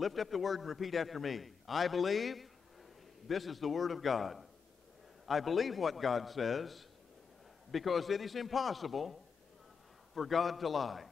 Lift up the word and repeat after me. I believe this is the word of God. I believe what God says because it is impossible for God to lie.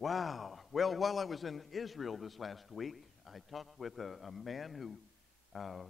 Wow. Well, while I was in Israel this last week, I talked with a, a man who uh,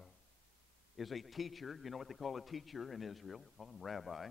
is a teacher. You know what they call a teacher in Israel? They Call him rabbi.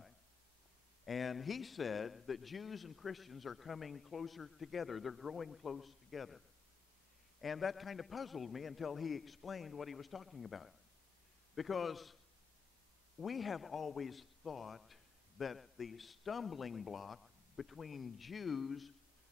And he said that Jews and Christians are coming closer together. They're growing close together. And that kind of puzzled me until he explained what he was talking about. Because we have always thought that the stumbling block between Jews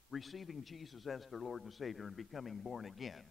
receiving Jesus as their Lord and Savior and becoming born again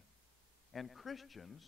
and Christians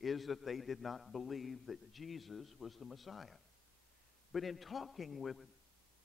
is that they did not believe that Jesus was the Messiah. But in talking with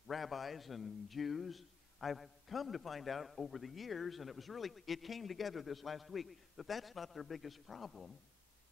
rabbis and Jews, I've come to find out over the years, and it was really, it came together this last week, that that's not their biggest problem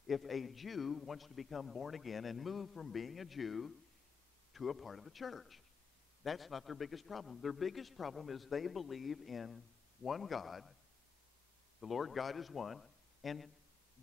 if a Jew wants to become born again and move from being a Jew to a part of the church. That's not their biggest problem. Their biggest problem is they believe in one God. The Lord God is one. And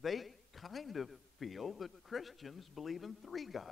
they kind of feel that Christians believe in three gods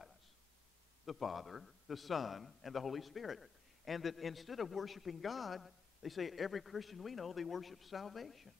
the Father, the Son, and the Holy Spirit. And that instead of worshiping God, they say every Christian we know, they worship salvation.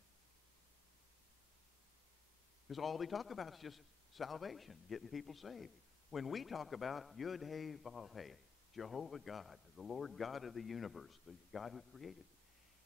Because all they talk about is just salvation, getting people saved. When we talk about Yud He Vav He, Jehovah God, the Lord God of the universe, the God who created.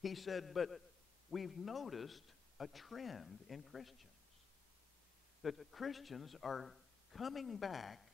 He said, but we've noticed a trend in Christians. That Christians are coming back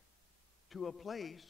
to a place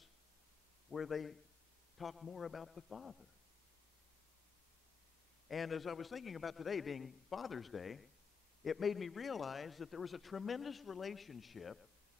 where they talk more about the Father. And as I was thinking about today being Father's Day, it made me realize that there was a tremendous relationship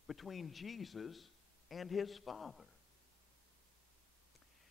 between Jesus and his Father.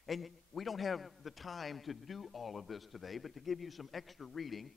And we don't have the time to do all of this today, but to give you some extra reading,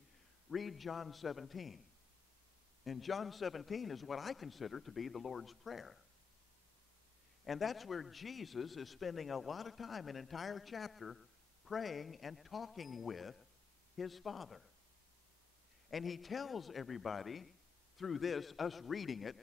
read John 17. And John 17 is what I consider to be the Lord's Prayer. And that's where Jesus is spending a lot of time, an entire chapter, praying and talking with his Father. And he tells everybody through this, us reading it,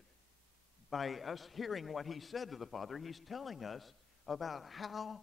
by us hearing what he said to the Father, he's telling us about how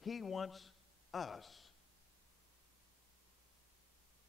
he wants us,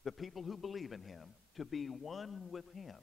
the people who believe in him, to be one with him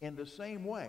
in the same way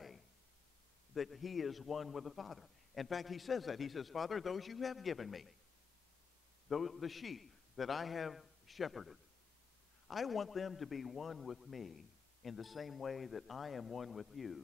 that he is one with the Father. In fact, he says that. He says, Father, those you have given me, those, the sheep that I have shepherded, I want them to be one with me in the same way that I am one with you,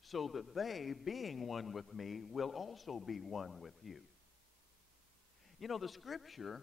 so that they, being one with me, will also be one with you. You know, the scripture,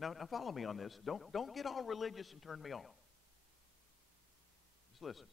now, now follow me on this. Don't, don't get all religious and turn me off. Just listen.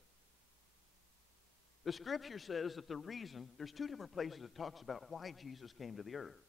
The scripture says that the reason, there's two different places it talks about why Jesus came to the earth.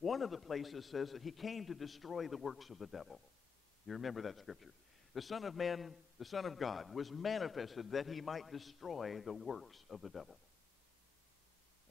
One of the places says that he came to destroy the works of the devil. You remember that scripture. The Son of Man, the Son of God, was manifested that he might destroy the works of the devil.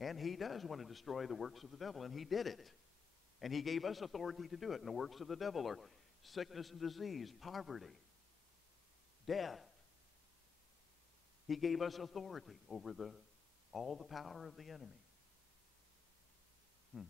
And he does want to destroy the works of the devil, and he did it. And he gave us authority to do it. And the works of the devil are sickness and disease, poverty, death. He gave us authority over the, all the power of the enemy. Hmm.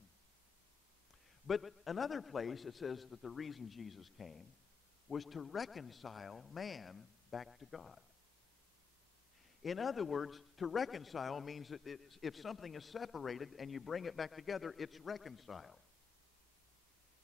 But another place it says that the reason Jesus came was to reconcile man back to God. In other words, to reconcile means that if something is separated and you bring it back together, it's reconciled.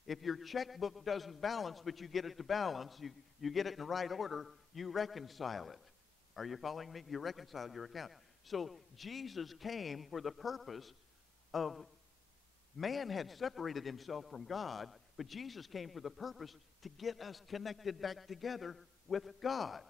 If your checkbook doesn't balance, but you get it to balance, you, you get it in the right order, you reconcile it. Are you following me? You reconcile your account. So Jesus came for the purpose of man had separated himself from God, but Jesus came for the purpose to get us connected back together with God.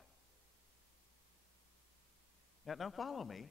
Now, now follow me.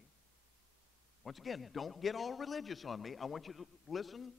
Once again, don't get all religious on me. I want you to listen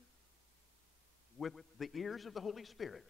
with the ears of the Holy Spirit.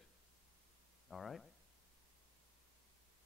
All right?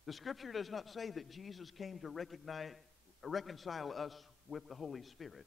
The scripture does not say that Jesus came to recognize, reconcile us with the Holy Spirit,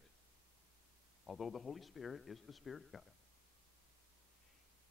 although the Holy Spirit is the Spirit of God.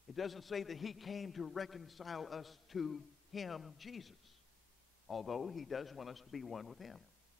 It doesn't say that he came to reconcile us to him, Jesus, although he does want us to be one with him,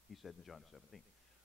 he said in John 17.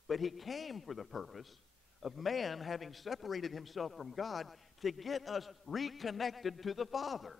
But he came for the purpose of man having separated himself from God to get us reconnected to the Father.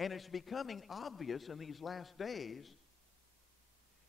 And it's becoming obvious in these last days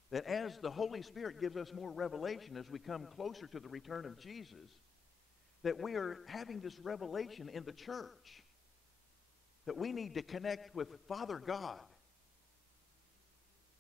that as the Holy Spirit gives us more revelation as we come closer to the return of Jesus, that we are having this revelation in the church that we need to connect with Father God.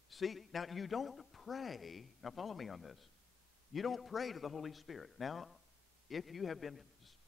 See, now you don't pray, now follow me on this. You don't pray to the Holy Spirit. Now, if you have been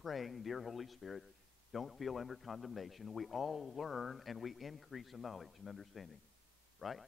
praying, Dear Holy Spirit, don't feel under condemnation. We all learn and we increase in knowledge and understanding, right?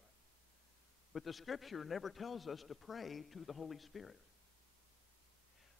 But the Scripture never tells us to pray to the Holy Spirit.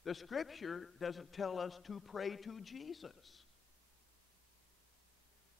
The Scripture doesn't tell us to pray to Jesus.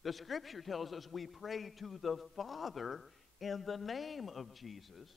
The Scripture tells us we pray to the Father in the name of Jesus,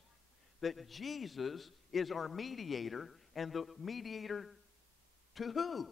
that Jesus is our mediator, and the mediator to who?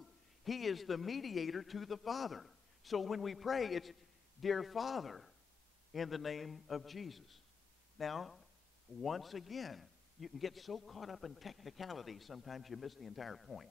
He is the mediator to the Father. So when we pray, it's, Dear Father, in the name of Jesus. Now, once again, you can get so caught up in technicality, sometimes you miss the entire point.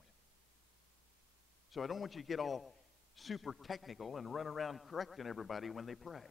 So I don't want you to get all super technical and run around correcting everybody when they pray.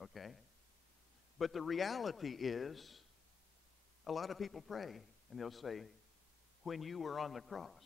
Okay? But the reality is, a lot of people pray and they'll say, when you were on the cross,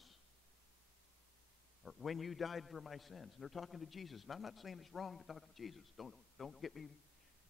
or when you died for my sins. And they're talking to Jesus. And I'm not saying it's wrong to talk to Jesus. Don't, don't get me,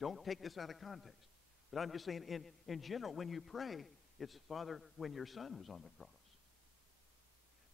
don't take this out of context. But I'm just saying, in, in general, when you pray, it's, Father, when your son was on the cross.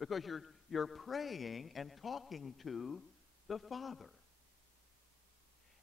Because you're, you're praying and talking to the Father.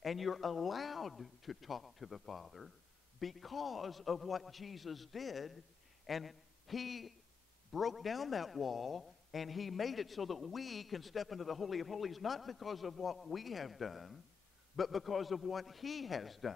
And you're allowed to talk to the Father because of what Jesus did. And he broke down that wall and he made it so that we can step into the Holy of Holies, not because of what we have done, but because of what he has done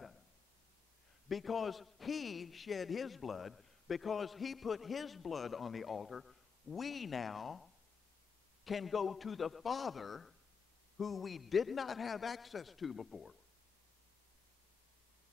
because he shed his blood, because he put his blood on the altar, we now can go to the Father who we did not have access to before.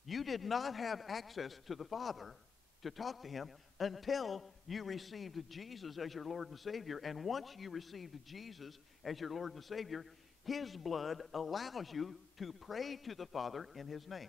You did not have access to the Father to talk to him until you received Jesus as your Lord and Savior. And once you received Jesus as your Lord and Savior, his blood allows you to pray to the Father in his name.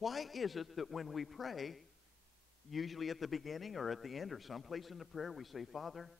Why is it that when we pray, usually at the beginning or at the end or someplace in the prayer, we say, Father,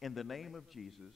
in the name of Jesus,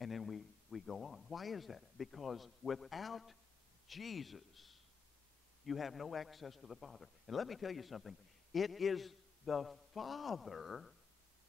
and then we, we go on. Why is that? Because without Jesus, you have no access to the Father. And let me tell you something. It is the Father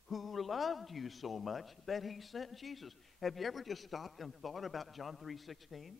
who loved you so much that he sent Jesus. Have you ever just stopped and thought about John 3.16?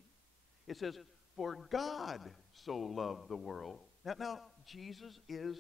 It says, for God so loved the world. Now, now, Jesus is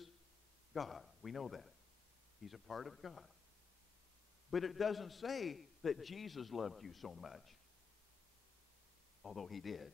God. We know that. He's a part of God. But it doesn't say that Jesus loved you so much, although he did.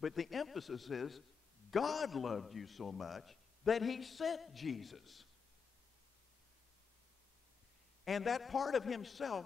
But the emphasis is God loved you so much that he sent Jesus. And that part of himself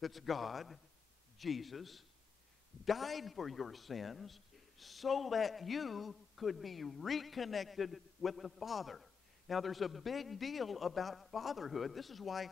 that's God, Jesus, died for your sins so that you could be reconnected with the Father. Now, there's a big deal about fatherhood. This is why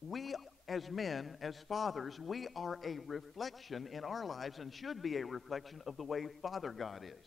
we, as men, as fathers, we are a reflection in our lives and should be a reflection of the way Father God is.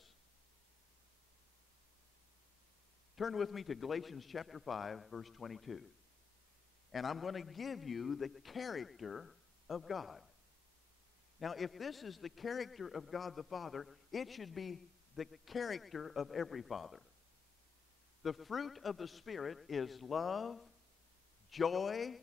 Turn with me to Galatians chapter 5, verse 22. And I'm going to give you the character of God. Now, if this is the character of God the Father, it should be the character of every father. The fruit of the Spirit is love, joy,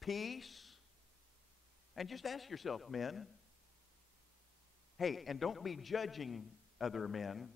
peace. And just ask yourself, men, hey, and don't be judging other men,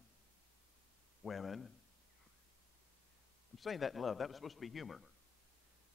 women. Saying that in love. That was supposed to be humor.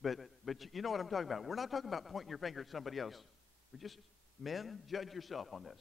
But, but you know what I'm talking about. We're not talking about pointing your finger at somebody else. We're just, men, judge yourself on this.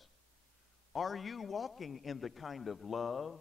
Are you walking in the kind of love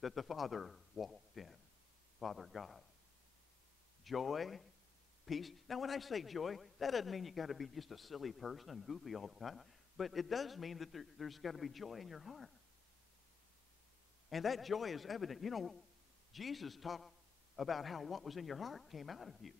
that the Father walked in? Father God. Joy, peace. Now, when I say joy, that doesn't mean you got to be just a silly person and goofy all the time. But it does mean that there, there's got to be joy in your heart. And that joy is evident. You know, Jesus talked about how what was in your heart came out of you.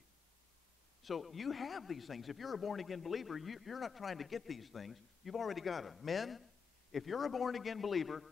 So you have these things. If you're a born again believer, you, you're not trying to get these things. You've already got them. Men, if you're a born again believer,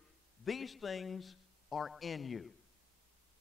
these things are in you.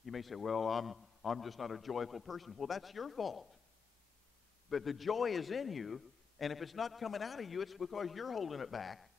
You may say, well, I'm, I'm just not a joyful person. Well, that's your fault. But the joy is in you, and if it's not coming out of you, it's because you're holding it back.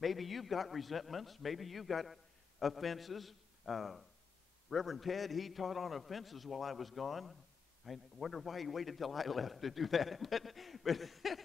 Maybe you've got resentments. Maybe you've got offenses. Uh, Reverend Ted, he taught on offenses while I was gone. I wonder why he waited till I left to do that. but, but,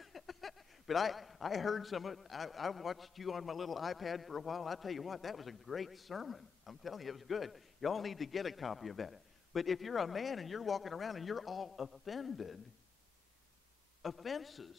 but I, I heard some of it. I, I watched you on my little iPad for a while. I tell you what, that was a great sermon. I'm telling you, it was good. Y'all need to get a copy of that. But if you're a man and you're walking around and you're all offended, offenses,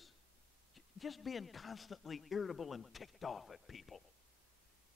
just being constantly irritable and ticked off at people,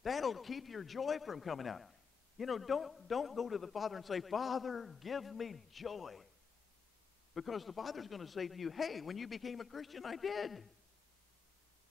that'll keep your joy from coming out. You know, don't, don't go to the Father and say, Father, give me joy. Because the Father's going to say to you, hey, when you became a Christian, I did.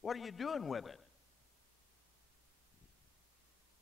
What are you doing with it?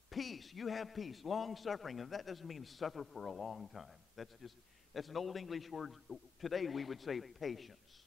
Peace. You have peace. Long suffering. And that doesn't mean suffer for a long time. That's just, that's an old English word. Today we would say patience.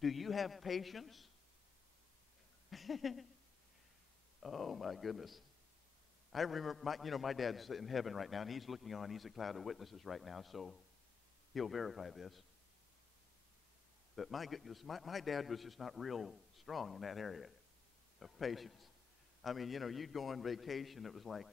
Do you have patience? oh my goodness. I remember, my, you know, my dad's in heaven right now, and he's looking on. He's a cloud of witnesses right now, so he'll verify this. But my goodness, my, my dad was just not real strong in that area of patience. I mean, you know, you'd go on vacation, it was like,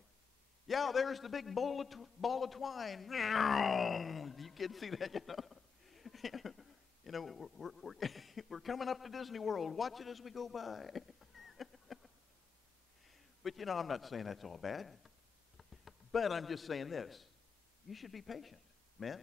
yeah, there's the big ball of, tw- ball of twine. You kids see that, you know? you know, we're, we're, we're coming up to Disney World. Watch it as we go by. But, you know, I'm not saying that's all bad. But I'm just saying this. You should be patient, men.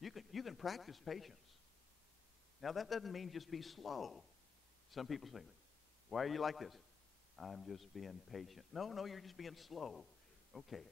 You can, you can practice patience. Now, that doesn't mean just be slow. Some people say, why are you like this? I'm just being patient. No, no, you're just being slow. Okay.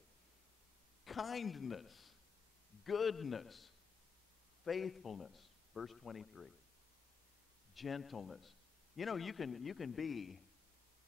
Kindness, goodness, faithfulness, verse 23. Gentleness. You know, you can, you can be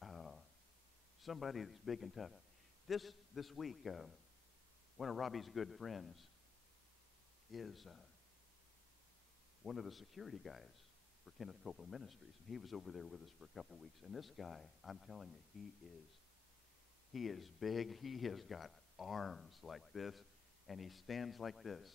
uh, somebody that's big and tough. This, this week, uh, one of Robbie's good friends is uh, one of the security guys for Kenneth Copeland Ministries, and he was over there with us for a couple of weeks. And this guy, I'm telling you, he is he is big. He has got arms like this, and he stands like this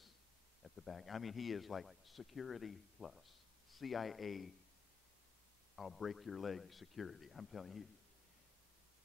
at the back. I mean, he is like security plus CIA. I'll break your leg security. I'm telling you.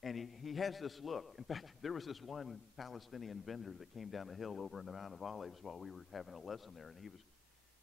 And he, he has this look. In fact, there was this one Palestinian vendor that came down the hill over in the Mount of Olives while we were having a lesson there, and he was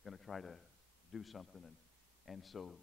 going to try to do something. And, and so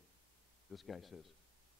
this guy says,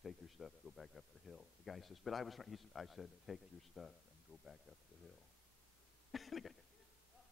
take your stuff, go back up the hill. The guy says, but I was trying, he said, I said, take your stuff and go back up the hill.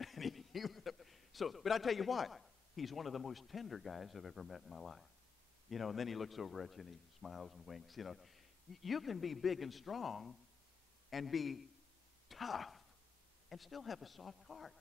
and he, he so, but I tell you what, he's one of the most tender guys I've ever met in my life. You know, and then he looks over at you and he smiles and winks, you know. You can be big and strong and be tough and still have a soft heart.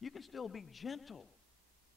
You can still be gentle.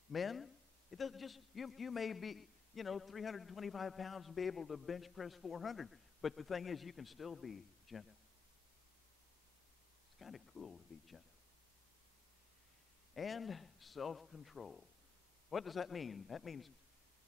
Men, it doesn't just, you, you may be, you know, 325 pounds and be able to bench press 400. But the thing is, you can still be gentle. It's kind of cool to be gentle. And self-control. What does that mean? That means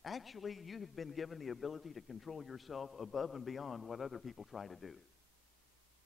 Actually, you have been given the ability to control yourself above and beyond what other people try to do.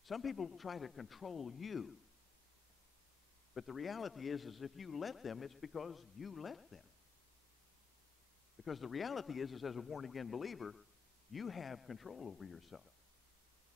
Some people try to control you. But the reality is, is if you let them, it's because you let them. Because the reality is, is as a born-again believer, you have control over yourself.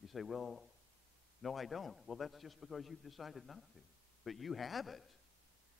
You say, well, no, I don't. Well, that's just because you've decided not to. But you have it.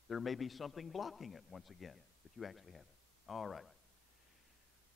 There may be something blocking it once again, but you actually have it. All right.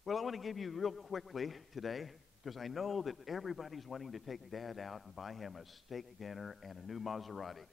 Well, I want to give you real quickly today, because I know that everybody's wanting to take Dad out and buy him a steak dinner and a new Maserati.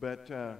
But, uh,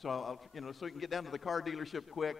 so I'll, you know, so we can get down to the car dealership quick,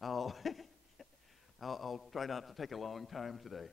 I'll, I'll, I'll, try not to take a long time today.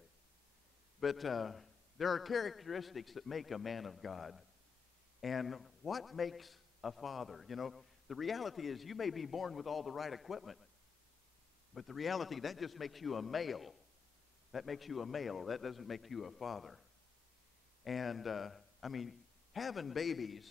But uh, there are characteristics that make a man of God. And what makes a father? You know, the reality is you may be born with all the right equipment, but the reality, that just makes you a male. That makes you a male. That doesn't make you a father. And, uh, I mean, having babies,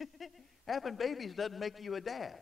having babies doesn't make you a dad.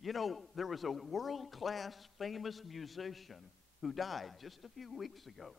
You know, there was a world-class famous musician who died just a few weeks ago.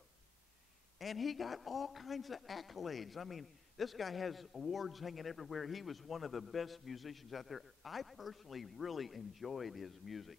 And he got all kinds of accolades. I mean, this guy has awards hanging everywhere. He was one of the best musicians out there. I personally really enjoyed his music.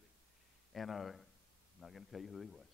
And uh, I'm not going to tell you who he was.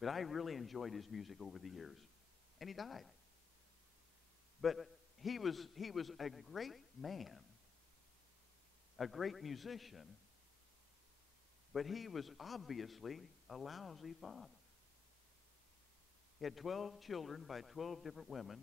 But I really enjoyed his music over the years. And he died. But he was, he was a great man, a great musician, but he was obviously a lousy father. He had 12 children by 12 different women.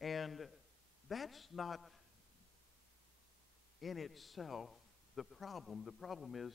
And that's not in itself the problem. The problem is,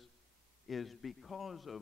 is because of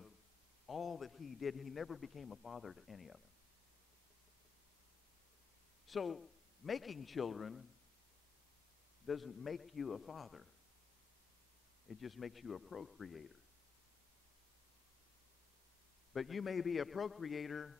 all that he did, he never became a father to any of them. So making children doesn't make you a father. It just makes you a procreator. But you may be a procreator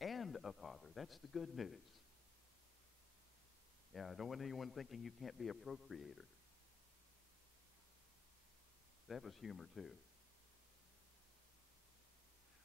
and a father. That's the good news. Yeah, I don't want anyone thinking you can't be a procreator. That was humor too.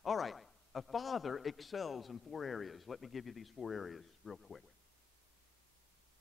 All right. A father excels in four areas. Let me give you these four areas real quick.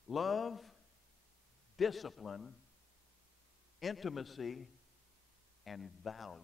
Love, discipline, intimacy, and value.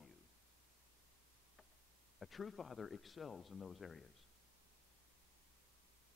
A true father excels in those areas.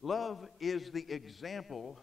Love is the example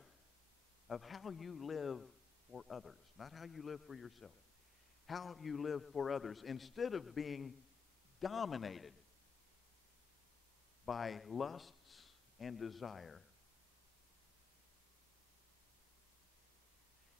of how you live for others, not how you live for yourself. How you live for others. Instead of being dominated by lusts and desire,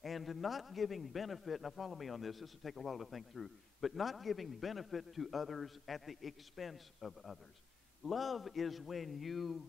and not giving benefit, now follow me on this, this will take a while to think through, but not giving benefit to others at the expense of others. Love is when you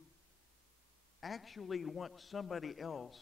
actually want somebody else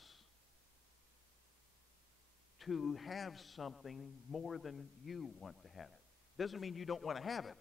to have something more than you want to have it. Doesn't mean you don't want to have it,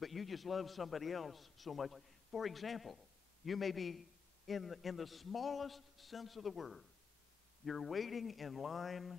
but you just love somebody else so much. For example, you may be in the, in the smallest sense of the word, you're waiting in line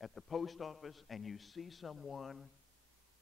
at the post office and you see someone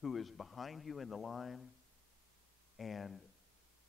who is behind you in the line and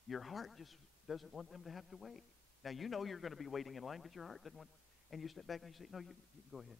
your heart just doesn't want them to have to wait. Now, you know you're going to be waiting in line, but your heart doesn't want, and you step back and you say, no, you, you go ahead.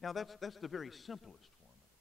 Now, that's, that's the very simplest form of it.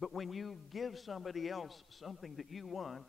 But when you give somebody else something that you want,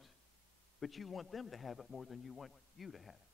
but you want them to have it more than you want you to have it.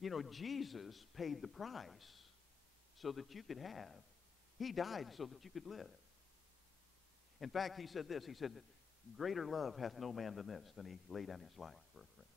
You know, Jesus paid the price so that you could have. He died so that you could live. In fact, he said this. He said, greater love hath no man than this, than he laid down his life for a friend.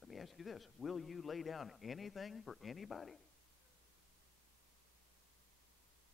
Let me ask you this. Will you lay down anything for anybody?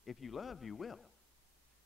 If you love, you will.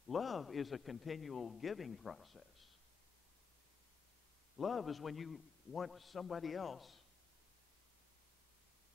Love is a continual giving process. Love is when you want somebody else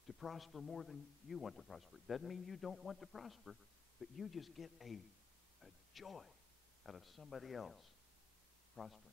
to prosper more than you want to prosper. Doesn't mean you don't want to prosper, but you just get a, a joy out of somebody else prospering.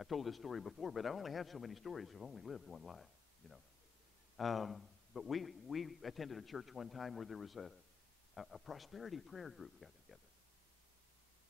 I've told this story before, but I only have so many stories. I've only lived one life, you know. Um, but we, we attended a church one time where there was a, a, a prosperity prayer group got together.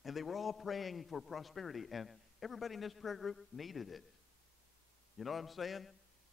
And they were all praying for prosperity. And everybody in this prayer group needed it. You know what I'm saying?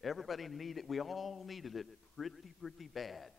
Everybody needed, we all needed it pretty, pretty bad.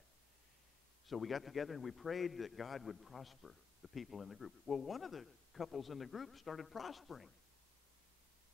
So we got together and we prayed that God would prosper the people in the group. Well, one of the couples in the group started prospering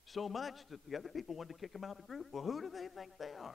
so much that the other people wanted to kick them out of the group. Well, who do they think they are?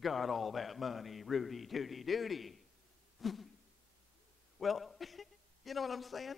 Got all that money, Rudy Tooty Duty. well, you know what I'm saying?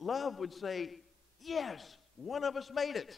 Love would say, yes, one of us made it.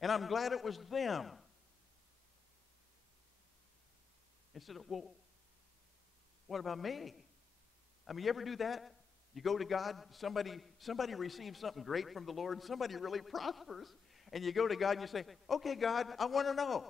And I'm glad it was them. Instead of, well, what about me? I mean, you ever do that? You go to God, somebody, somebody receives something great from the Lord, somebody really prospers, And you go to God and you say, okay, God, I want to know.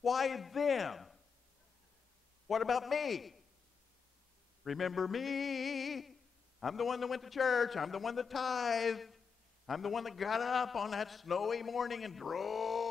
Why them? What about me? Remember me? I'm the one that went to church. I'm the one that tithed. I'm the one that got up on that snowy morning and drove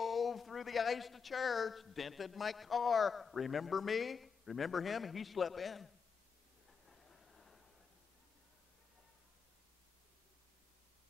through the ice to church, dented my car. Remember me? Remember him? He slept in.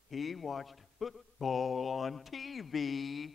He watched football on TV,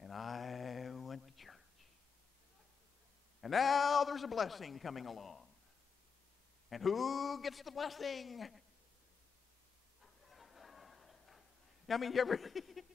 and I went to church. And now there's a blessing coming along. And who gets the blessing? I mean, you ever,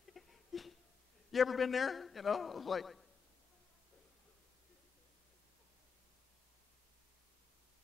you ever been there? You know, I was like,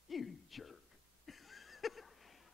you jerk.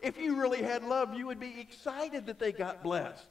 if you really had love, you would be excited that they got blessed.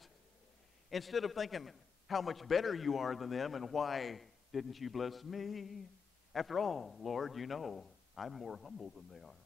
Instead of thinking how much better you are than them and why didn't you bless me? After all, Lord, you know I'm more humble than they are.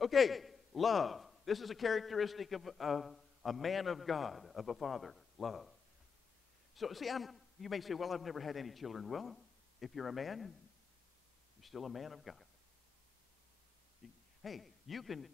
Okay, love. This is a characteristic of a man of God, of a father. Love. So, see, I'm, you may say, well, I've never had any children. Well, if you're a man, you're still a man of God. Hey, you can,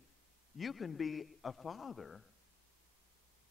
you can be a father.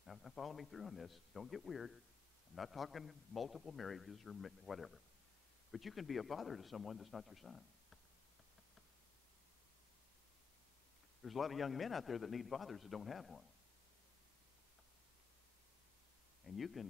Now, follow me through on this. Don't get weird. I'm not talking multiple marriages or whatever. But you can be a father to someone that's not your son. There's a lot of young men out there that need fathers that don't have one. And you can,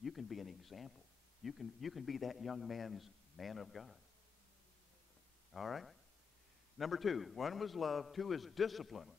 you can be an example. You can, you can be that young man's man of God. All right? Number two, one was love, two is discipline.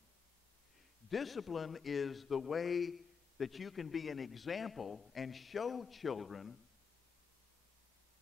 Discipline is the way that you can be an example and show children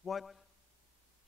what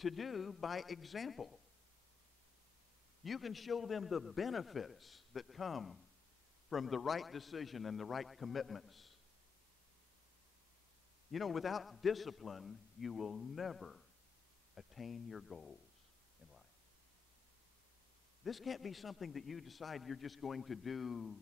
to do by example. You can show them the benefits that come from the right decision and the right commitments. You know, without discipline, you will never attain your goals in life. This can't be something that you decide you're just going to do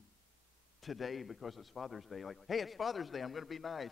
today because it's Father's Day. Like, hey, it's Father's Day. I'm going to be nice.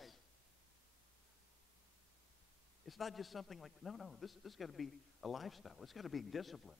It's not just something like, no, no, this, this got to be a lifestyle. It's got to be discipline.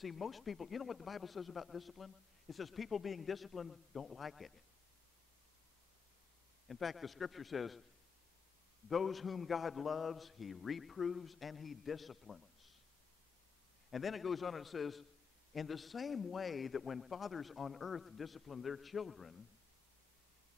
See, most people, you know what the Bible says about discipline? It says people being disciplined don't like it. In fact, the scripture says, those whom God loves, he reproves and he disciplines. And then it goes on and says, in the same way that when fathers on earth discipline their children,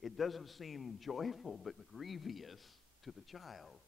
it doesn't seem joyful but grievous to the child.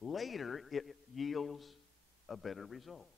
Later, it yields a better result.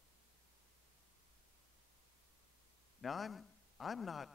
Now, I'm, I'm not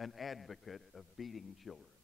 an advocate of beating children.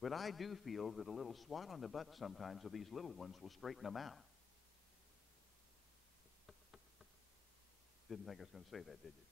But I do feel that a little swat on the butt sometimes of these little ones will straighten them out. Didn't think I was going to say that, did you?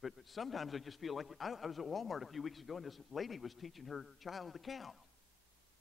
But sometimes I just feel like I, I was at Walmart a few weeks ago and this lady was teaching her child to count.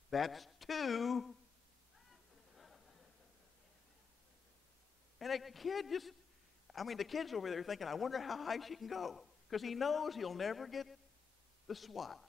That's two. And a kid just, I mean, the kid's over there thinking, I wonder how high she can go. Because he knows he'll never get the SWAT.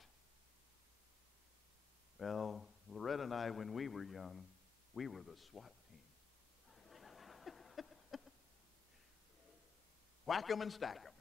Well, Loretta and I, when we were young, we were the SWAT team. Whack 'em and stack 'em.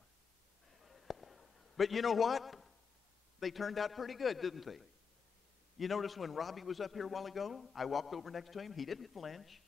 But you know what? They turned out pretty good, didn't they? You notice when Robbie was up here a while ago, I walked over next to him. He didn't flinch.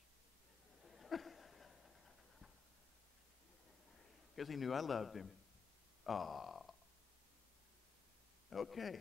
Because he knew I loved him. Ah. Okay.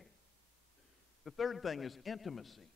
The third thing is intimacy.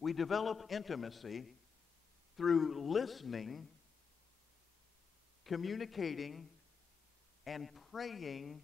We develop intimacy through listening, communicating, and praying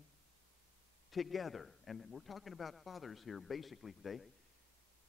together. And we're talking about fathers here basically today.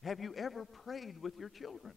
Have you ever prayed with your children?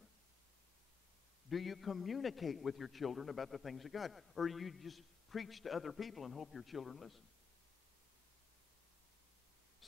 Do you communicate with your children about the things of God? Or do you just preach to other people and hope your children listen?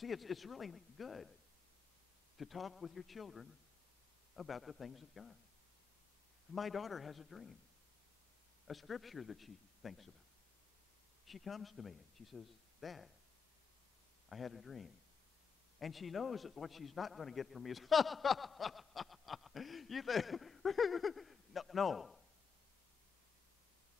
See, it's, it's really good to talk with your children about the things of God. My daughter has a dream, a scripture that she thinks about. she comes to me and she says, Dad, I had a dream. And she knows that what she's not going to get from me is, you think, no, no.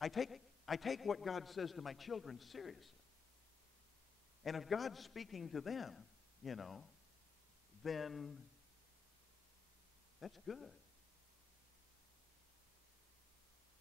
I take, I take what God says to my children seriously. And if God's speaking to them, you know, then that's good.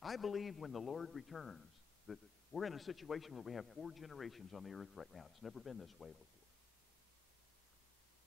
I believe when the Lord returns that we're in a situation where we have four generations on the earth right now. It's never been this way before.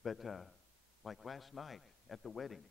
But uh, like last night at the wedding,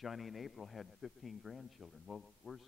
Johnny and April had 15 grandchildren. Well, where's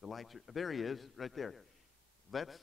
the lights? Are, there he is, right there. That's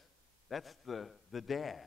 that's the the dad.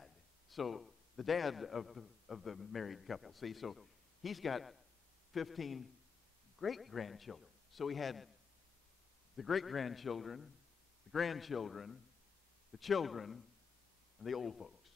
So the dad of the of the married couple. See, so he's got 15 great grandchildren. So he had the great grandchildren, the grandchildren, the children, and the old folks.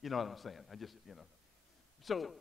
You know what I'm saying? I just, you know. So,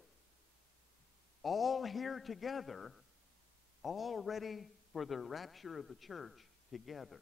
all here together, all ready for the rapture of the church together.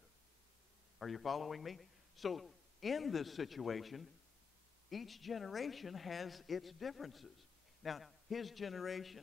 Are you following me? So, in this situation, each generation has its differences. Now, his generation,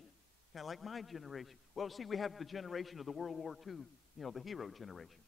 kind of like my generation. Well, see, we have the generation of the World War II, you know, the hero generation.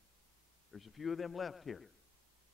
There's a few of them left here.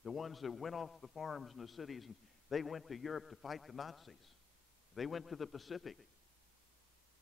The ones that went off the farms and the cities, and they went to Europe to fight the Nazis. They went to the Pacific.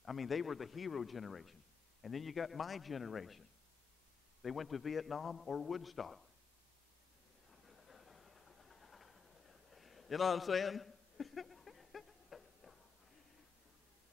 I mean, they were the hero generation. And then you got my generation. They went to Vietnam or Woodstock. You know what I'm saying?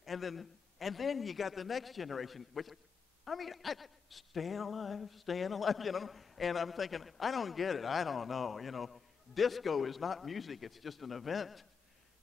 and then and then you got the next generation, which I mean, I, staying alive, staying alive, you know. And I'm thinking, I don't get it. I don't know, you know. Disco is not music; it's just an event.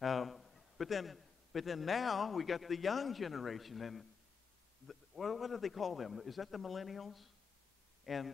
Um, but then, but then now we got the young generation, and the, what, what do they call them? Is that the millennials? And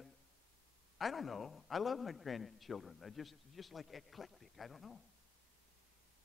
I don't know. I love my grandchildren. I just just like eclectic. I don't know.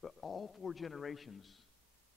But all four generations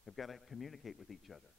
have got to communicate with each other.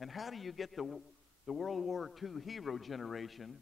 And how do you get the the World War II hero generation,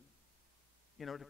you know, to,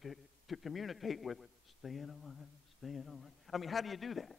to communicate with staying alive, staying alive. I mean, how do you do that?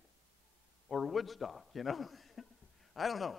Or Woodstock, you know? I don't know.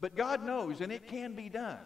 But God knows, and it can be done.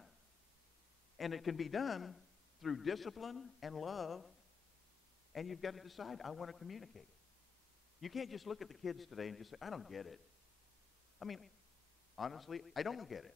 And it can be done through discipline and love. And you've got to decide, I want to communicate. You can't just look at the kids today and just say, I don't get it. I mean, honestly, I don't get it.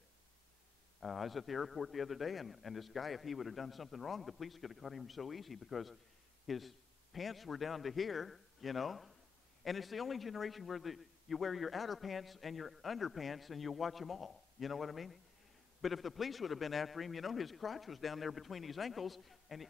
Uh, I was at the airport the other day, and, and this guy, if he would have done something wrong, the police could have caught him so easy because his pants were down to here, you know. And it's the only generation where the, you wear your outer pants and your underpants and you watch them all. You know what I mean? But if the police would have been after him, you know, his crotch was down there between his ankles, and he,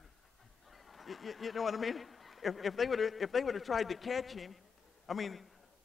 you, you know what I mean? If, if they would have if they would have tried to catch him, I mean,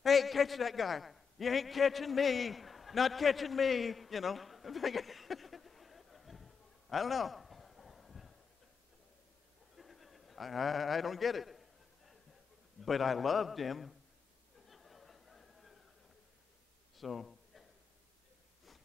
hey, catch that guy! You ain't catching me, not catching me, you know. I don't know. I, I, I don't get it. But I loved him. So,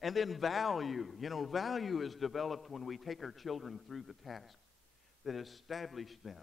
and then value. You know, value is developed when we take our children through the tasks that establish them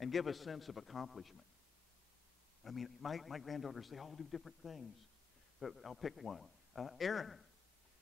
and give a sense of accomplishment. I mean, my, my granddaughters, they all do different things. But I'll pick one. Uh, Erin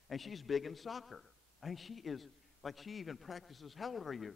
and she's big in soccer. I mean, she is, like, she even practices. How old are you,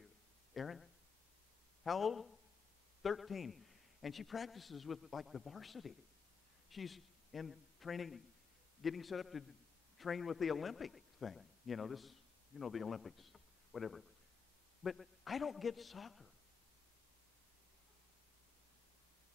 Erin? How old? 13. And she practices with, like, the varsity. She's in training, getting set up to train with the Olympic thing. You know, this, you know, the Olympics, whatever. But I don't get soccer.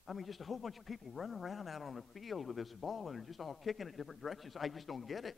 I mean, just a whole bunch of people running around out on the field with this ball and they're just all kicking it different directions. I just don't get it.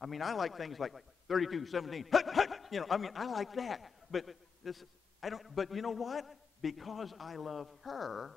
I mean, I like things like 32, 17, you know, I mean, I like that. But this, I don't, but you know what? Because I love her,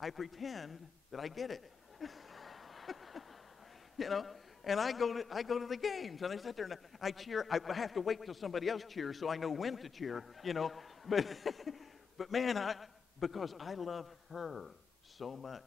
I pretend that I get it. you know? And I go to I go to the games and I sit there and I cheer. I have to wait till somebody else cheers so I know when to cheer, you know. But but man, I because I love her so much.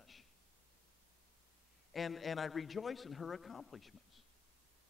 And and I rejoice in her accomplishments.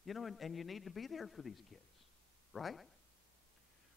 You know, and, and you need to be there for these kids, right?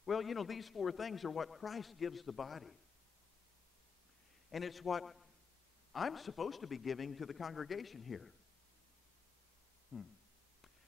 Well, you know, these four things are what Christ gives the body. And it's what I'm supposed to be giving to the congregation here. Hmm.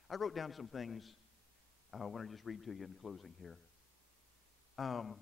I wrote down some things uh, I want to just read to you in closing here. Um,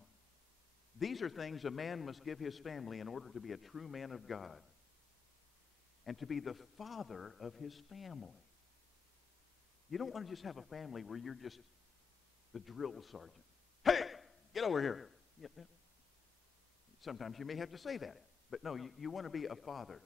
these are things a man must give his family in order to be a true man of God and to be the father of his family. You don't want to just have a family where you're just the drill sergeant. Hey, get over here. Sometimes you may have to say that. But no, you, you want to be a father.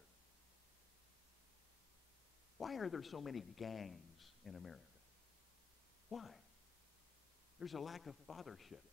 Why are there so many gangs in America? Why? There's a lack of fathership.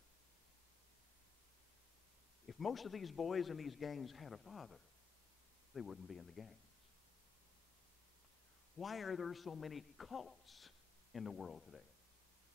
If most of these boys in these gangs had a father, they wouldn't be in the gangs. Why are there so many cults in the world today?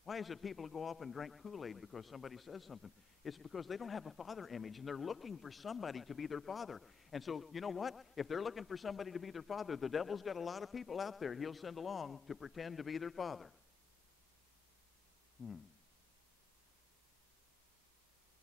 Why is it people go off and drink Kool-Aid because somebody says something? It's because they don't have a father image and they're looking for somebody to be their father. And so, you know what? If they're looking for somebody to be their father, the devil's got a lot of people out there he'll send along to pretend to be their father. Hmm.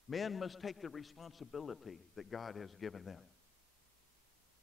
Men must take the responsibility that God has given them.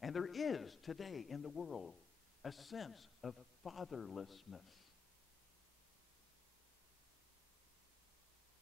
And there is today in the world a sense of fatherlessness.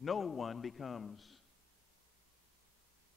No one becomes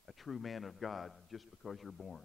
a true man of God just because you're born.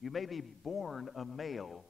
You may be born a male,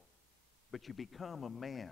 but you become a man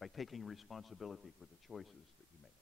by taking responsibility for the choices that you make.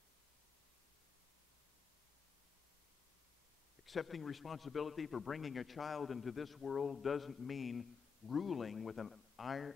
Accepting responsibility for bringing a child into this world doesn't mean ruling with an iron,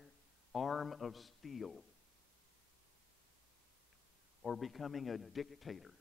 arm of steel or becoming a dictator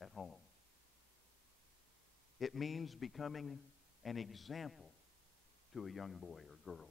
at home. It means becoming an example to a young boy or girl,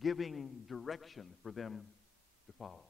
giving direction for them to follow.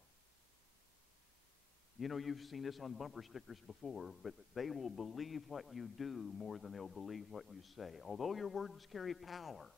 You know, you've seen this on bumper stickers before, but they will believe what you do more than they'll believe what you say. Although your words carry power,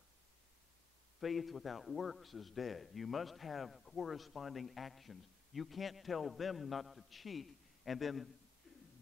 faith without works is dead. You must have corresponding actions. You can't tell them not to cheat and then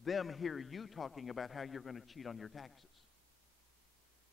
them hear you talking about how you're going to cheat on your taxes.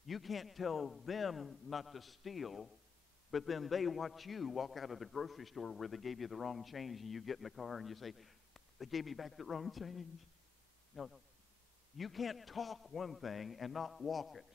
You can't tell them not to steal, but then they watch you walk out of the grocery store where they gave you the wrong change and you get in the car and you say, they gave me back the wrong change. No, you can't talk one thing and not walk it.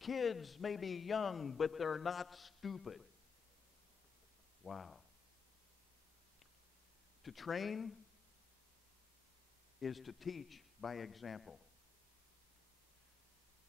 Kids may be young, but they're not stupid. Wow. To train is to teach by example.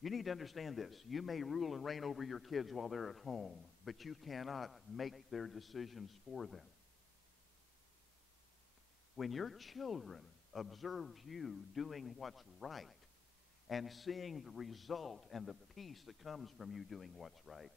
You need to understand this. You may rule and reign over your kids while they're at home, but you cannot make their decisions for them. When your children observe you doing what's right and seeing the result and the peace that comes from you doing what's right,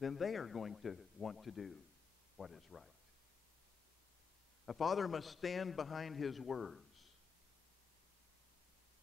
then they are going to want to do what is right. A father must stand behind his words.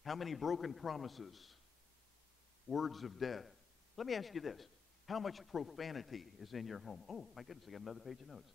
How many broken promises, words of death? Let me ask you this. How much profanity is in your home? Oh, my goodness, I got another page of notes.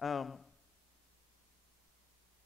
Um,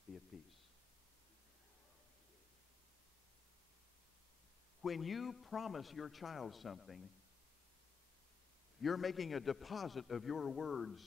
be at peace. When you promise your child something, you're making a deposit of your words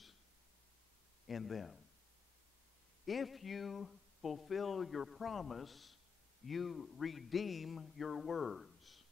in them. If you fulfill your promise, you redeem your words.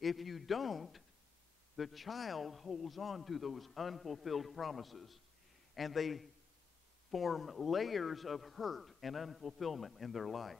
If you don't, the child holds on to those unfulfilled promises and they form layers of hurt and unfulfillment in their life.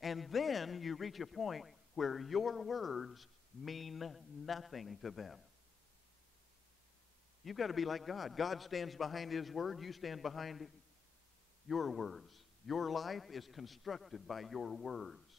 And then you reach a point where your words mean nothing to them. You've got to be like God. God stands behind his word. You stand behind your words. Your life is constructed by your words.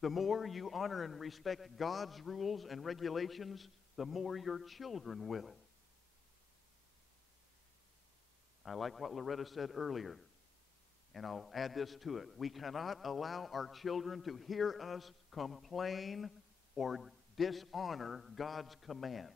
The more you honor and respect God's rules and regulations, the more your children will. I like what Loretta said earlier, and I'll add this to it. We cannot allow our children to hear us complain or dishonor God's commands.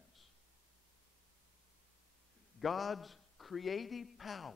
God's creative power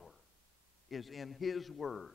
is in his word.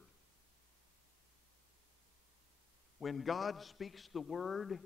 When God speaks the word,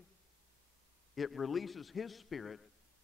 it releases his spirit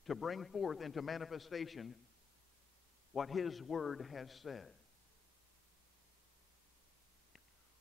to bring forth into manifestation what his word has said.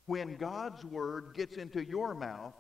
When God's word gets into your mouth,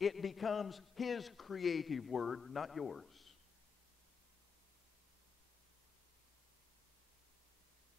it becomes his creative word, not yours.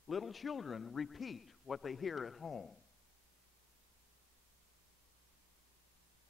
Little children repeat what they hear at home.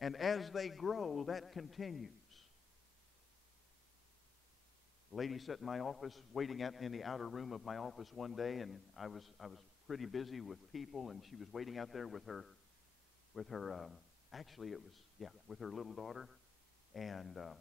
And as they grow, that continues. Lady sat in my office waiting at, in the outer room of my office one day, and I was, I was pretty busy with people, and she was waiting out there with her, with her um, actually it was, yeah, with her little daughter. And uh,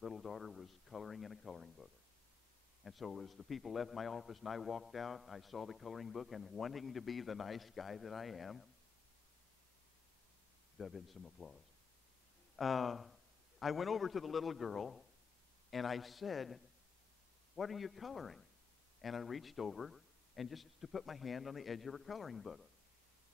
little daughter was coloring in a coloring book. And so as the people left my office and I walked out, I saw the coloring book and wanting to be the nice guy that I am, dove in some applause. Uh, I went over to the little girl and I said, what are you coloring? And I reached over and just to put my hand on the edge of her coloring book.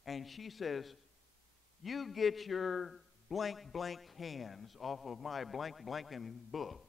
And she says, you get your blank blank hands off of my blank blanking book.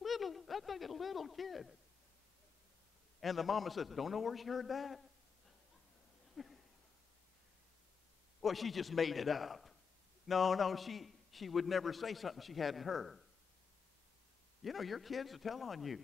Little, that's like a little kid. And the mama says, don't know where she heard that? well, she just made it up. No, no, she, she would never say something she hadn't heard. You know, your kids will tell on you.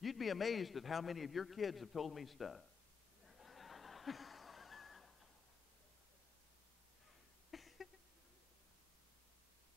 You'd be amazed at how many of your kids have told me stuff.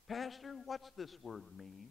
Pastor, what's this word mean?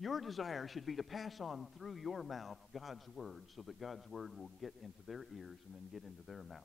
Your desire should be to pass on through your mouth God's word so that God's word will get into their ears and then get into their mouth.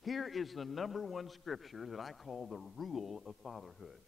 Here is the number one scripture that I call the rule of fatherhood.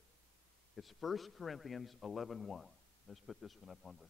It's 1 Corinthians 11.1. Let's put this one up on the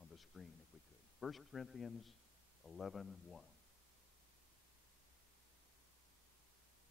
on the screen if we could. 1 Corinthians 11 1.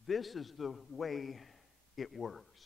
This is the way it works.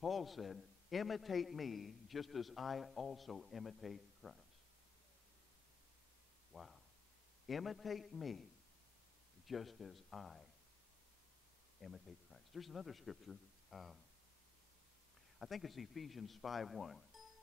Paul said, imitate me just as I also imitate Christ. Wow. Imitate me just as I imitate Christ. There's another scripture. Um, I think it's Ephesians 5 1.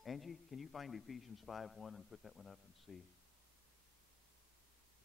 Angie, can you find Ephesians 5 1 and put that one up and see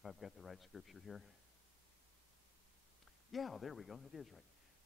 if I've got the right scripture here? Yeah, there we go. It is right.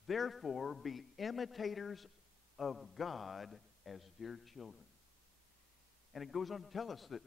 Therefore, be imitators of God as dear children. And it goes on to tell us that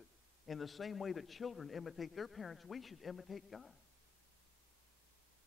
in the same way that children imitate their parents, we should imitate God.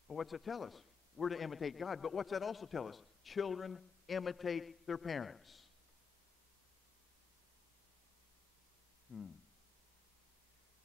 Well, what's that tell us? We're to imitate God, but what's that also tell us? Children imitate their parents. Hmm.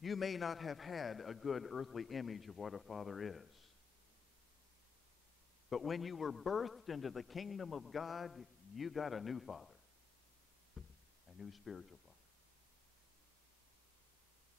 You may not have had a good earthly image of what a father is. But when you were birthed into the kingdom of God, you got a new father, a new spiritual father.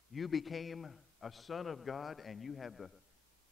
You became a son of God, and you have the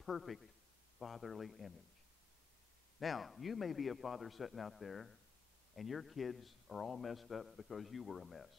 perfect fatherly image. Now, you may be a father sitting out there, and your kids are all messed up because you were a mess.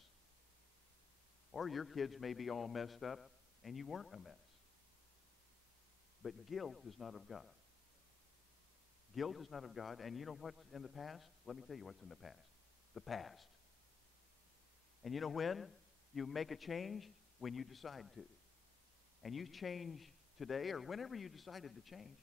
Or your kids may be all messed up and you weren't a mess. But guilt is not of God. Guilt is not of God. And you know what's in the past? Let me tell you what's in the past. The past. And you know when? You make a change when you decide to. And you change today or whenever you decided to change.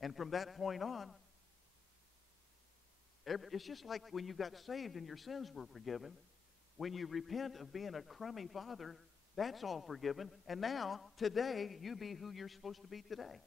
And from that point on, it's just like when you got saved and your sins were forgiven. When you repent of being a crummy father, that's all forgiven. And now, today, you be who you're supposed to be today.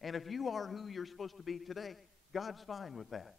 And if you are who you're supposed to be today, God's fine with that.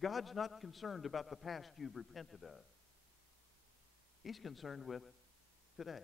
God's not concerned about the past you've repented of. He's concerned with today.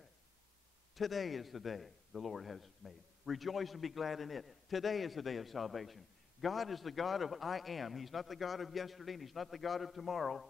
Today is the day the Lord has made. Rejoice and be glad in it. Today is the day of salvation. God is the God of I am. He's not the God of yesterday and he's not the God of tomorrow.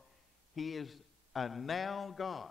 He is a now God.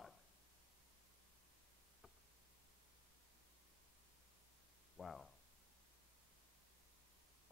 Wow.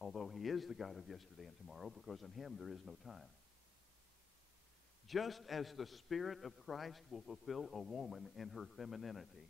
Although he is the God of yesterday and tomorrow, because in him there is no time. Just as the Spirit of Christ will fulfill a woman in her femininity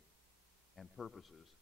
and purposes,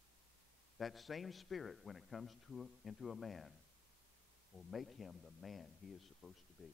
that same Spirit, when it comes to, into a man, will make him the man he is supposed to be.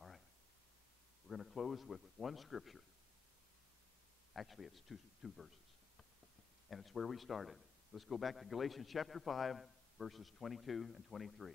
All right. We're going to close with one scripture. Actually, it's two, two verses. And it's where we started. Let's go back to Galatians chapter 5, verses 22 and 23.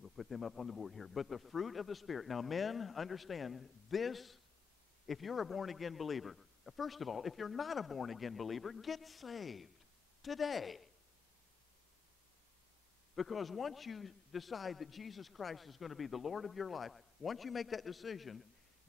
We'll put them up on the board here. But the fruit of the Spirit. Now, men, understand this. If you're a born again believer, first of all, if you're not a born again believer, get saved today. Because once you decide that Jesus Christ is going to be the Lord of your life, once you make that decision,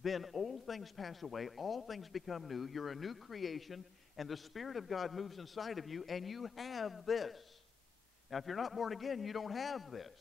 then old things pass away, all things become new, you're a new creation, and the Spirit of God moves inside of you, and you have this. Now, if you're not born again, you don't have this.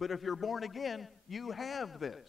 But if you're born again, you have this.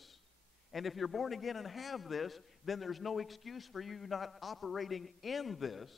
And if you're born again and have this, then there's no excuse for you not operating in this.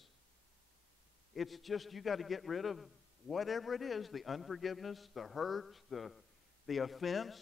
It's just you got to get rid of whatever it is, the unforgiveness, the hurt, the, the offense,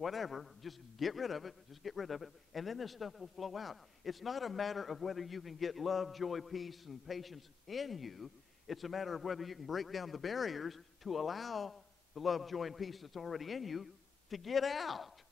whatever, just get rid of it. Just get rid of it. And then this stuff will flow out. It's not a matter of whether you can get love, joy, peace, and patience in you. It's a matter of whether you can break down the barriers to allow the love, joy, and peace that's already in you to get out.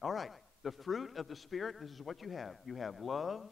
All right. The fruit of the Spirit, this is what you have. You have love.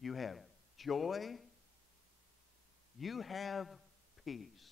You have joy. You have peace.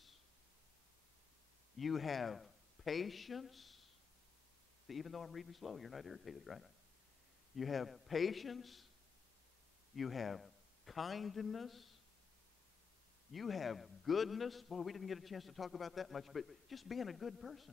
You have patience. See, even though I'm reading slow, you're not irritated, right? You have patience. You have kindness. You have goodness. Boy, we didn't get a chance to talk about that much, but just being a good person.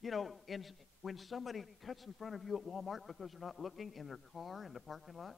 You know, in, when somebody cuts in front of you at Walmart because they're not looking in their car in the parking lot,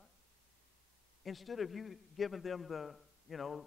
instead of you giving them the, you know,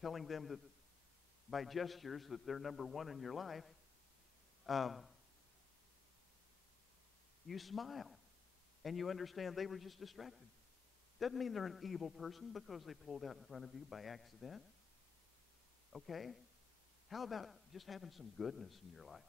telling them that by gestures that they're number one in your life, um, you smile and you understand they were just distracted. Doesn't mean they're an evil person because they pulled out in front of you by accident. Okay? How about just having some goodness in your life?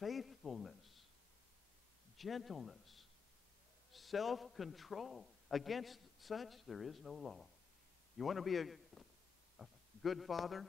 Faithfulness, gentleness, self-control. Against such there is no law. You want to be a, a good father?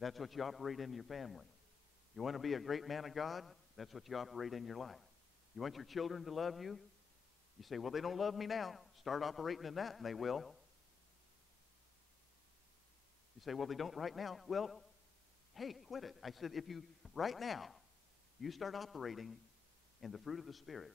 That's what you operate in your family. You want to be a great man of God? That's what you operate in your life. You want your children to love you? You say, well, they don't love me now. Start operating in that, and they will. You say, well, they don't right now. Well, hey, quit it. I said, if you, right now, you start operating in the fruit of the Spirit,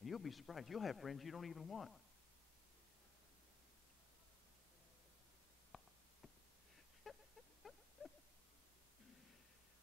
and you'll be surprised. You'll have friends you don't even want.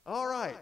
All right.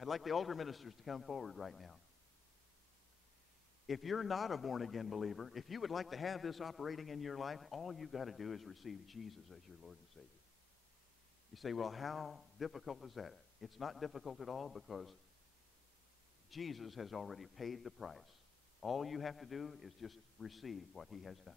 I'd like the altar ministers to come forward right now. If you're not a born again believer, if you would like to have this operating in your life, all you've got to do is receive Jesus as your Lord and Savior. You say, well, how difficult is that? It's not difficult at all because Jesus has already paid the price. All you have to do is just receive what he has done.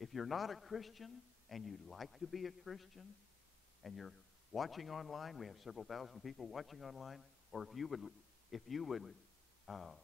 If you're not a Christian and you'd like to be a Christian and you're watching online, we have several thousand people watching online, or if you would, if you would uh,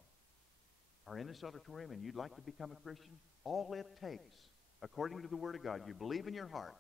are in this auditorium and you'd like to become a Christian, all it takes, according to the Word of God, you believe in your heart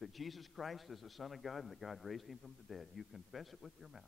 that Jesus Christ is the Son of God and that God raised him from the dead. You confess it with your mouth,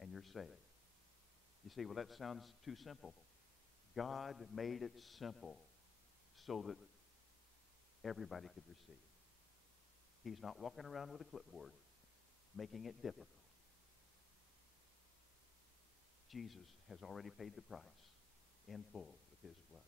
and you're saved. You say, well, that sounds too simple. God made it simple so that everybody could receive. He's not walking around with a clipboard making it difficult. Jesus has already paid the price in full with his blood.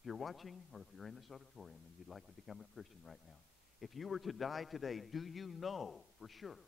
If you're watching or if you're in this auditorium and you'd like to become a Christian right now, if you were to die today, do you know for sure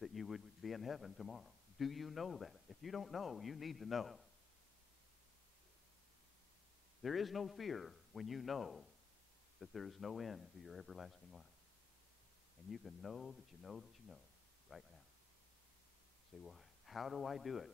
that you would be in heaven tomorrow? Do you know that? If you don't know, you need to know. There is no fear when you know that there is no end to your everlasting life. And you can know that you know that you know right now. Say, well, how do I do it?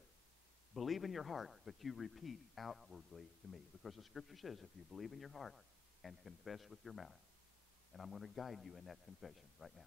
Believe in your heart, but you repeat outwardly to me. Because the scripture says if you believe in your heart and confess with your mouth. And I'm going to guide you in that confession right now.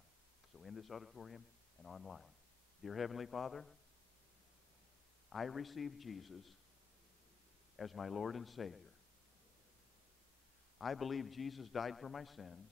So in this auditorium and online. Dear Heavenly Father, I receive Jesus as my Lord and Savior. I believe Jesus died for my sins,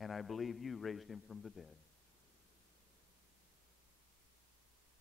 and I believe you raised him from the dead.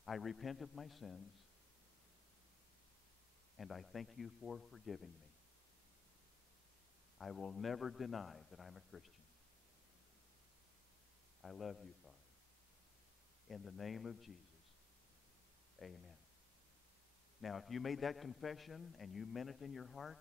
I repent of my sins, and I thank you for forgiving me. I will never deny that I'm a Christian. I love you, Father. In the name of Jesus, amen. Now, if you made that confession and you meant it in your heart,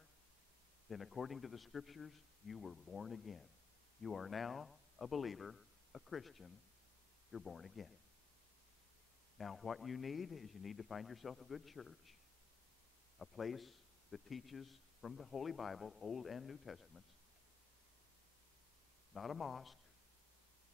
then according to the scriptures, you were born again. You are now a believer, a Christian. You're born again. Now, what you need is you need to find yourself a good church, a place that teaches from the Holy Bible, Old and New Testaments. Not a mosque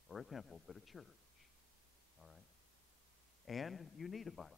or a temple, but a church. All right? And you need a Bible,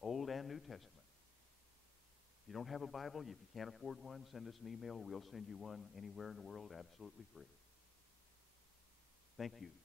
Old and New Testament. If you don't have a Bible, if you can't afford one, send us an email. We'll send you one anywhere in the world absolutely free. Thank you